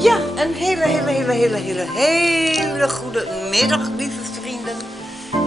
Ja, een hele, hele, hele, hele, hele, hele goede middag, lieve vrienden.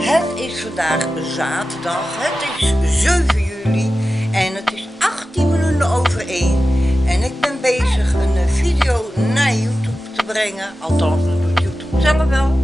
Het is vandaag zaterdag, het is 7 juli en het is 18 minuten over 1. En ik ben bezig een video naar YouTube te brengen, althans dat doet YouTube zelf wel.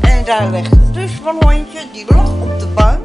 En daar ligt het dus hondje die lag op de bank.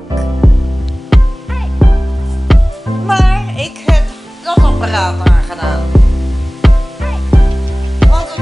Maar ik heb dat apparaat aangedaan.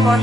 Maar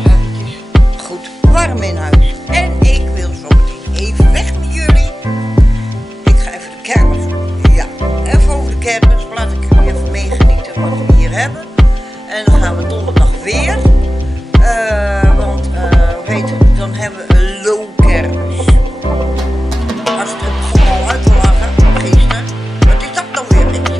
goed warm in huis. En ik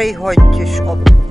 twee hondjes op.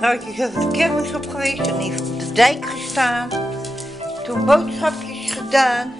had ik even de kermis op geweest en even op de dijk gestaan. Toen boodschapjes gedaan.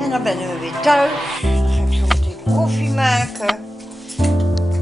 En dan ben ik weer thuis. Dan ga ik zo meteen koffie maken.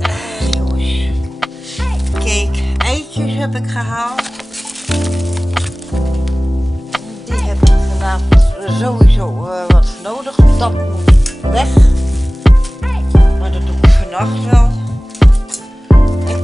Uh, jongens. Kijk, eitjes heb ik gehaald. Die heb ik vanavond sowieso eh, wat nodig. Dat moet weg. Maar dat doe ik vannacht wel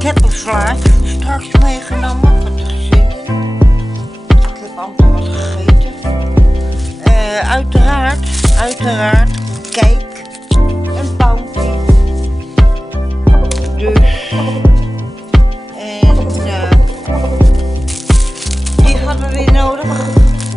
kippenslaat. Straks meegenomen voor het dus gezin. Ik heb altijd wat gegeten. Eh, uiteraard, uiteraard, kijk, een bounty. Dus, en uh, die hadden we weer nodig.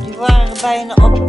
Die waren bijna op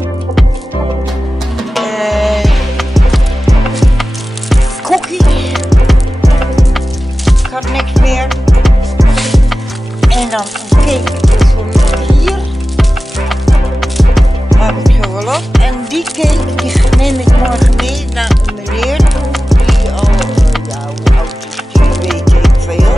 die keek die neem ik morgen mee naar een meneer toe. Die al, uh, ja, hoe oud is die, weet ik veel.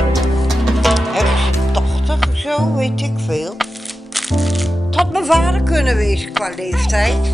Ergens 80 of zo, weet ik veel. Het had mijn vader kunnen wezen qua leeftijd.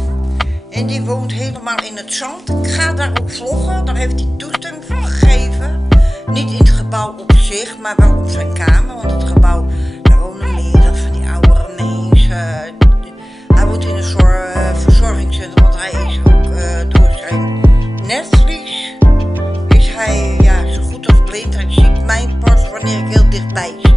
En die woont helemaal in het zand. Ik ga daar ook vloggen, daar heeft hij toestemming gegeven. Niet in het gebouw op zich, maar wel op zijn kamer.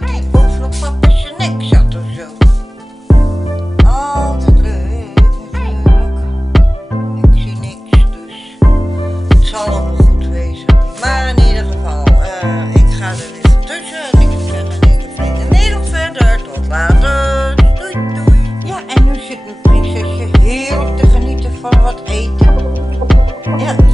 Ik die bovenop papa's zijn nek zat of.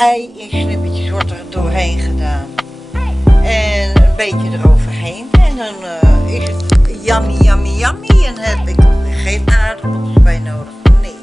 ei in snippetjes wordt er doorheen gedaan. En een beetje eroverheen. En dan eh, is het yummy, yummy, yummy. En heb ik geen aardappels bij nodig. Nee.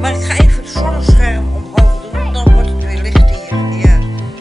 Maar ik ga even het zonnescherm omhoog doen. Dan wordt het weer licht hier. Ja,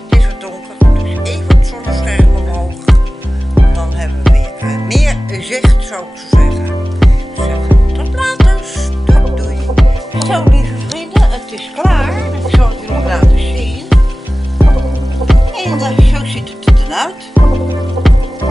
het is wat donker. Dus even het zonnescherm omhoog. Dan hebben we weer eh, meer zicht, zou ik zo zeggen. Dus, eh, tot later. Doei, doei. Zo, lieve vrienden, het is klaar laten zien. En dat, zo ziet het eruit.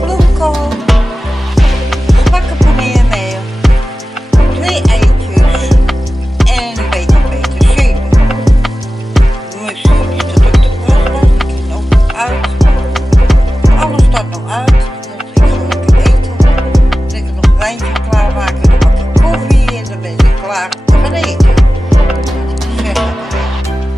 Bloemkool.